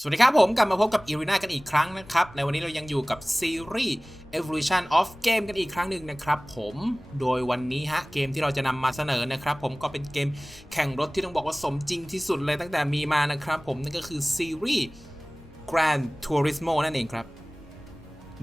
สวัสดีครับผมกลับมาพบกับ i r i n a กันอีกครั้งนะครับ ในวันนี้เรายังอยู่กับซีรีส์ Evolution of Game กันอีกครั้งหนึ่งนะครับผมโดยวันนี้ฮะเกมที่เราจะนำมาเสนอนะครับผมก็เป็นเกมแข่งรถที่ต้องบอกว่าสมจริงที่สุดเลยตั้งแต่มีมานะครับผมนั่นก็คือซีรีส์ Gran Turismo นั่นเองครับ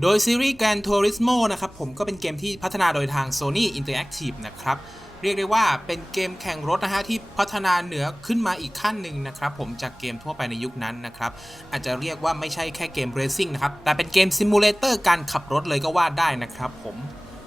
โดยซีรีส์ Gran Turismo นะครับผมก็เป็นเกมที่พัฒนาโดยทาง Sony Interactive นะครับ เรียกได้ว่าเป็นเกมแข่งรถนะฮะที่พัฒนาเหนือขึ้นมาอีกขั้นหนึ่งนะครับผมจากเกมทั่วไปในยุคนั้นนะครับอาจจะเรียกว่าไม่ใช่แค่เกมเรซิ่งนะครับแต่เป็นเกมซิมูเลเตอร์การขับรถเลยก็ว่าได้นะครับผม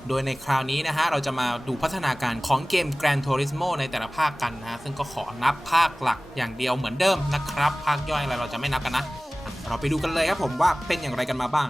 โดยในคราวนี้นะฮะ เราจะมาดูพัฒนาการของเกม Gran Turismo ในแต่ละภาคกันนะฮะ ซึ่งก็ขอนับภาคหลักอย่างเดียวเหมือนเดิมนะครับ ภาคย่อยอะไรเราจะไม่นับกันนะ เราไปดูกันเลยครับผมว่าเป็นอย่างไรกันมาบ้าง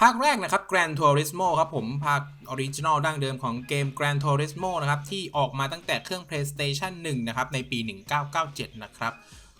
ภาคแรกนะครับ Gran Turismo ครับผม ภาคออริจินอลดั้งเดิมของเกม Gran Turismo นะครับ ที่ออกมาตั้งแต่เครื่อง PlayStation 1 นะครับ ในปี 1997 นะครับ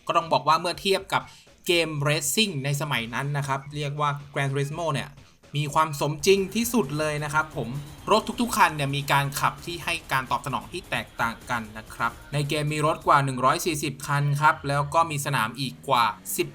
ก็ต้องบอกว่าเมื่อเทียบกับเกม Racing ในสมัยนั้นนะครับ เรียกว่า Gran Turismo เนี่ย มีความสมจริงที่สุดเลยนะครับผม รถทุกๆ คันเนี่ยมีการขับที่ให้การตอบสนองที่แตกต่างกันนะครับ ในเกมมีรถกว่า 140 คันครับ แล้วก็มีสนามอีกกว่า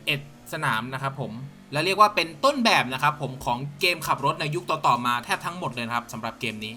11 สนามนะครับผม และเรียกว่าเป็นต้นแบบนะครับผมของเกมขับรถในยุคต่อๆมาแทบทั้งหมดเลยครับสำหรับเกมนี้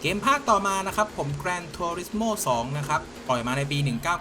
เกมภาคต่อมานะครับผม Gran Turismo 2 นะครับ ปล่อยมาในปี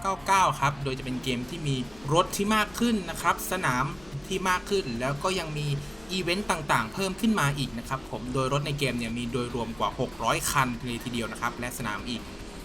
1999 ครับ โดยจะเป็นเกมที่มีรถที่มากขึ้นนะครับ สนามที่มากขึ้นแล้วก็ยังมีอีเวนต์ต่างๆ เพิ่มขึ้นมาอีกนะครับผมโดยรถในเกมเนี่ยมีโดยรวมกว่า 600 คันเลยทีเดียวนะครับ และสนามอีก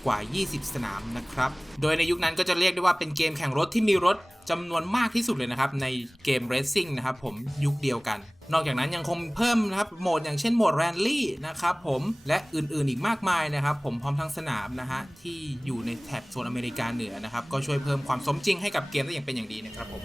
กว่า 20 สนามนะครับ โดยในยุคนั้นก็จะเรียกได้ว่าเป็นเกมแข่งรถที่มีรถ จำนวนมากที่สุดเลยนะครับ ในเกม Racing นะครับผมยุคเดียวกัน นอกจากนั้นยังคงเพิ่มนะครับโหมดอย่างเช่นโหมดแรนลี่นะครับผมและอื่นๆอีกมากมายนะครับ ผมพร้อมทั้งสนามนะฮะที่อยู่ในแถบโซนอเมริกาเหนือนะครับ ก็ช่วยเพิ่มความสมจริงให้กับเกมได้อย่างเป็นอย่างดีนะครับผม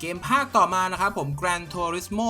เกมภาคต่อมานะครับผม Gran Turismo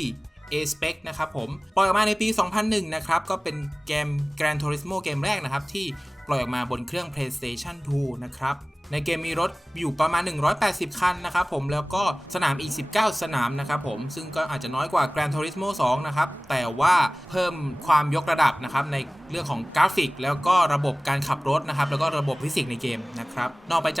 3 A-Spec นะครับผม ปล่อยออกมาในปี 2001 นะครับ ก็เป็นเกม Gran Turismo เกมแรกนะครับ ที่ ปล่อยออกมาบนเครื่อง PlayStation 2 นะครับ ในเกมมีรถอยู่ประมาณ 180 คันนะครับผมแล้วก็สนามอีก 19 สนามนะครับผมซึ่งก็อาจจะน้อยกว่า Gran Turismo 2 นะครับ แต่ว่าเพิ่มความยกระดับนะครับในเรื่องของกราฟิก แล้วก็ระบบการขับรถนะครับแล้วก็ระบบฟิสิกส์ในเกมนะครับนอกไปจ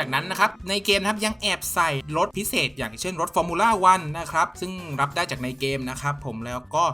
ากนั้นนะครับในเกมนะครับยังแอบใส่รถพิเศษ อย่างเช่นรถ Formula 1นะครับซึ่งรับได้จากในเกมนะครับผมแล้วก็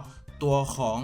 ตัวของ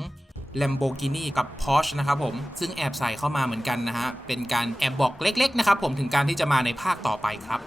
Lamborghini กับ Porsche นะครับผม ซึ่งแอบใส่เข้ามาเหมือนกันนะฮะ เป็นการแอบบอกเล็ก ๆ นะครับผมถึงการที่จะมาในภาคต่อไปครับ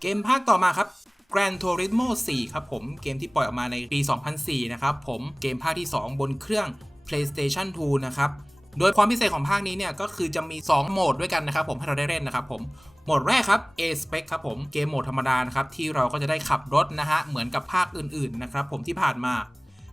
เกมภาคต่อมาครับ Gran Turismo 4 ครับผม เกมที่ปล่อยออกมาในปี 2004 นะครับผม เกมภาคที่ 2 บนเครื่อง PlayStation 2 นะครับ โดยความพิเศษของภาคนี้เนี่ยก็คือจะมี 2 โหมดด้วยกันนะครับผมให้เราได้เล่นนะครับผมโหมดแรกครับ A Spec ครับผมเกมโหมดธรรมดานะครับที่เราก็จะได้ขับรถนะฮะเหมือนกับภาคอื่นๆนะครับผมที่ผ่านมา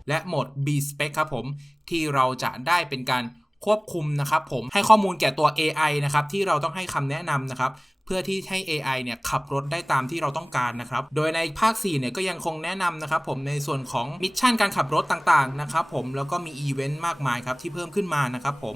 และโหมด B Spec ครับผมที่เราจะได้เป็นการ ควบคุมนะครับผมให้ข้อมูลแก่ตัว AI นะครับที่เราต้องให้คำแนะนำนะครับเพื่อที่ให้ AI เนี่ยขับรถได้ตามที่เราต้องการนะครับ โดยในภาค 4 เนี่ยก็ยังคงแนะนำนะครับผมในส่วนของมิชชั่นการขับรถต่างๆนะครับผมแล้วก็มีอีเวนต์มากมายครับที่เพิ่มขึ้นมานะครับผม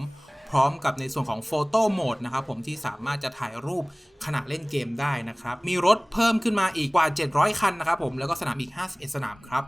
พร้อมกับในส่วนของโฟโต้โหมดนะครับผมที่สามารถจะถ่ายรูปขณะเล่นเกมได้นะครับ มีรถเพิ่มขึ้นมาอีกกว่า 700 คันนะครับผมแล้วก็สนามอีก 51 สนามครับ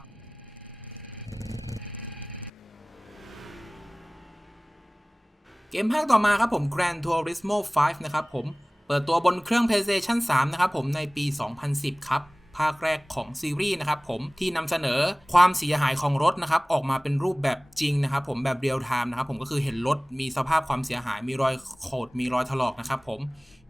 เกมภาคต่อมาครับผม Gran Turismo 5 นะครับผม เปิดตัวบนเครื่อง PlayStation 3 นะครับผมในปี 2010 ครับ ภาคแรกของซีรีส์นะครับผมที่นำเสนอความเสียหายของรถนะครับ ออกมาเป็นรูปแบบจริงนะครับผมแบบเรียลไทม์นะครับผมก็คือเห็นรถมีสภาพความเสียหาย มีรอยโขดมีรอยถลอกนะครับผม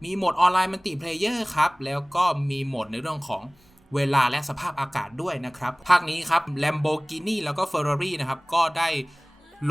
มีโหมดออนไลน์มัลติเพลเยอร์ครับ แล้วก็มีโหมดในเรื่องของเวลาและสภาพอากาศด้วยนะครับ ภาคนี้ครับ Lamborghini แล้วก็ Ferrari นะครับ ก็ได้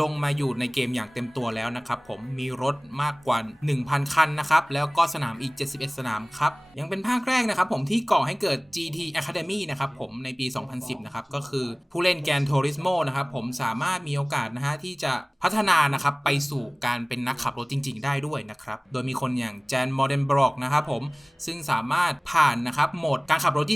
ลงมาอยู่ในเกมอย่างเต็มตัวแล้วนะครับผมมีรถมากกว่า 1,000 คันนะครับแล้วก็สนามอีก 71 สนามครับยังเป็นภาคแรกนะครับผมที่ก่อให้เกิด GT Academy นะครับผมในปี 2010 นะครับก็คือผู้เล่นแกน Turismo นะครับผมสามารถมีโอกาสนะฮะที่จะพัฒนานะครับไปสู่การเป็นนักขับรถจริง ๆ ได้ด้วยนะครับโดยมีคนอย่างแจนมอร์เดนบล็อกนะครับผมซึ่งสามารถผ่านนะครับโหมดการขับรถ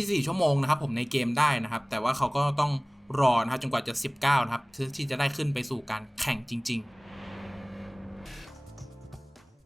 24 ชั่วโมงนะครับผมในเกมได้นะครับแต่ว่าเขาก็ต้อง รอนะครับจนกว่าจะ 19 นะครับเพื่อที่จะได้ขึ้นไปสู่การแข่งจริง ๆ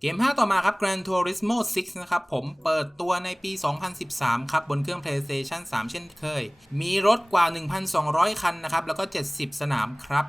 เกมภาคต่อมาครับ Gran Turismo 6 นะครับ ผมเปิดตัวในปี 2013 ครับ บนเครื่อง PlayStation 3 เช่นเคย มีรถกว่า 1,200 คันนะครับ แล้วก็ 70 สนามครับ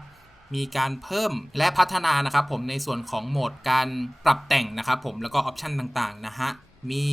มีการเพิ่มและพัฒนานะครับผมในส่วนของโหมดการปรับแต่งนะครับผมแล้วก็ออปชันต่าง ๆ นะฮะ มี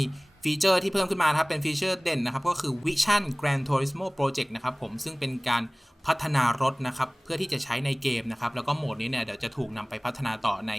ฟีเจอร์ที่เพิ่มขึ้นมานะครับเป็นฟีเจอร์เด่นนะครับก็คือ Vision Gran Turismo Project นะครับผมซึ่งเป็นการพัฒนารถนะครับเพื่อที่จะใช้ในเกมนะครับแล้วก็โหมดนี้เนี่ยเดี๋ยวจะถูกนำไปพัฒนาต่อใน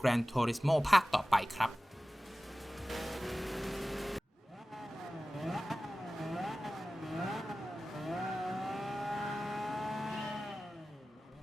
Gran Turismo ภาคต่อไปครับ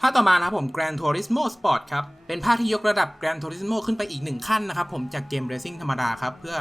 ภาคต่อมานะครับผม Gran Turismo Sport ครับ เป็นภาคที่ยกระดับ Gran Turismo ขึ้นไปอีกหนึ่งขั้นนะครับผมจากเกม Racing ธรรมดาครับ เพื่อ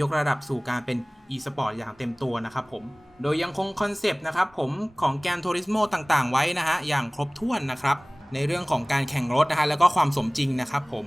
ยกระดับสู่การเป็น e-sport อย่างเต็มตัวนะครับผม โดยยังคงคอนเซปต์นะครับผมของ Gran Turismo ต่างๆ ไว้นะฮะอย่างครบถ้วนนะครับ ในเรื่องของการแข่งรถนะฮะแล้วก็ความสมจริงนะครับผม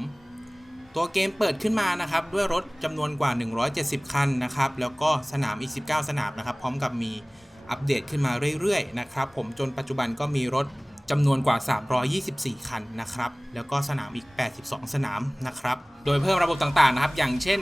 ตัวเกมเปิดขึ้นมานะครับด้วยรถจำนวนกว่า 170 คันนะครับแล้วก็สนามอีก 19 สนามนะครับพร้อมกับมีอัปเดตขึ้นมาเรื่อยๆนะครับผมจนปัจจุบันก็มีรถ จำนวนกว่า 324 คันนะครับ แล้วก็สนามอีก 82 สนามนะครับ โดยเพิ่มระบบต่างๆนะครับ อย่างเช่น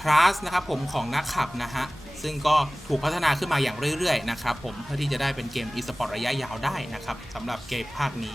คลาสนะครับผมของนักขับนะฮะ ซึ่งก็ถูกพัฒนาขึ้นมาอย่างเรื่อยๆนะครับผม เพื่อที่จะได้เป็นเกมอีสปอร์ตระยะยาวได้นะครับสำหรับเกมภาคนี้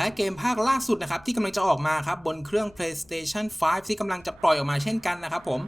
และเกมภาคล่าสุดนะครับที่กำลังจะออกมาครับบนเครื่อง PlayStation 5 ที่กำลังจะปล่อยออกมาเช่นกันนะครับผม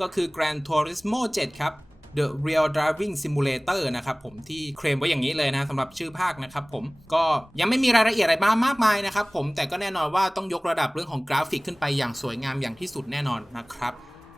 ก็คือ Gran Turismo 7 ครับ The Real Driving Simulator นะครับผมที่เคลมไว้อย่างนี้เลยนะสำหรับชื่อภาคนะครับผมก็ยังไม่มีรายละเอียดอะไรมากมากมายนะครับผมแต่ก็แน่นอนว่าต้องยกระดับเรื่องของกราฟิกขึ้นไปอย่างสวยงามอย่างที่สุดแน่นอนนะครับ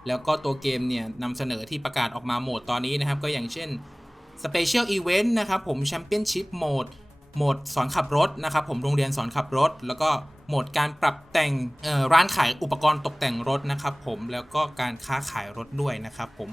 แล้วก็ตัวเกมเนี่ยนำเสนอที่ประกาศออกมาโหมดตอนนี้นะครับ ก็อย่างเช่น Special Event นะครับผม Championship Mode โหมดสอนขับรถนะครับผมโรงเรียนสอนขับรถ แล้วก็โหมดการปรับแต่งร้านขายอุปกรณ์ตกแต่งรถนะครับผมแล้วก็การค้าขายรถด้วยนะครับผม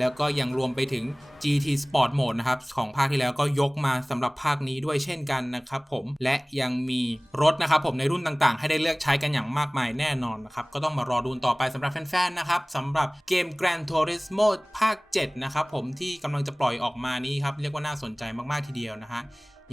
แล้วก็ยังรวมไปถึง GT Sport Mode นะครับ ของภาคที่แล้วก็ยกมาสำหรับภาคนี้ด้วยเช่นกันนะครับผมและยังมีรถนะครับผมในรุ่นต่างๆ ให้ได้เลือกใช้กันอย่างมากมายแน่นอนนะครับ ก็ต้องมารอดูต่อไปสำหรับแฟนๆนะครับสำหรับเกม Gran Turismo ภาค 7 นะครับผมที่กำลังจะปล่อยออกมานี้ครับ เรียกว่าน่าสนใจมากๆทีเดียวนะฮะ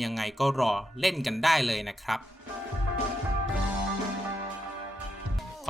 ยังไงก็รอเล่นกันได้เลยนะครับ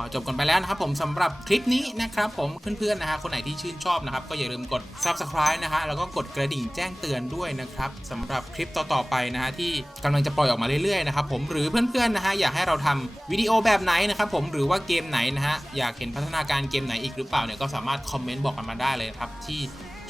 ขอจบกันไปแล้วนะครับผมสำหรับคลิปนี้นะครับผมเพื่อนๆนะฮะคนไหนที่ชื่นชอบนะครับก็อย่าลืมกด subscribe นะฮะแล้วก็กดกระดิ่งแจ้งเตือนด้วยนะครับสำหรับคลิปต่อๆไปนะฮะที่กำลังจะปล่อยออกมาเรื่อยๆนะครับผมหรือเพื่อนๆนะฮะอยากให้เราทำวิดีโอแบบไหนนะครับผมหรือว่าเกมไหนนะฮะอยากเห็นพัฒนาการเกมไหนอีกหรือเปล่าเนี่ยก็สามารถคอมเมนต์บอกกันมาได้เลยครับที่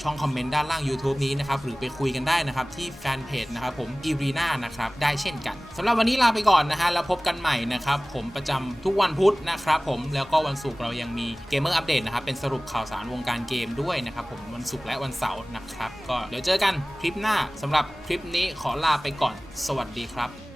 ช่องคอมเมนต์ด้านล่าง YouTube นี้นะครับหรือไปคุยกันได้นะครับที่แฟนเพจนะครับผม i r i n a นะครับได้เช่นกันสำหรับวันนี้ลาไปก่อนนะฮะแล้วพบกันใหม่นะครับผมประจำทุกวันพุธนะครับผมแล้วก็วันศุกร์เรายังมีเกมเมอร์อัปเดตนะครับเป็นสรุปข่าวสารวงการเกมด้วยนะครับผมวันศุกร์และวันเสาร์นะครับก็เดี๋ยวเจอกันคลิปหน้าสำหรับคลิปนี้ขอลาไปก่อน สวัสดีครับ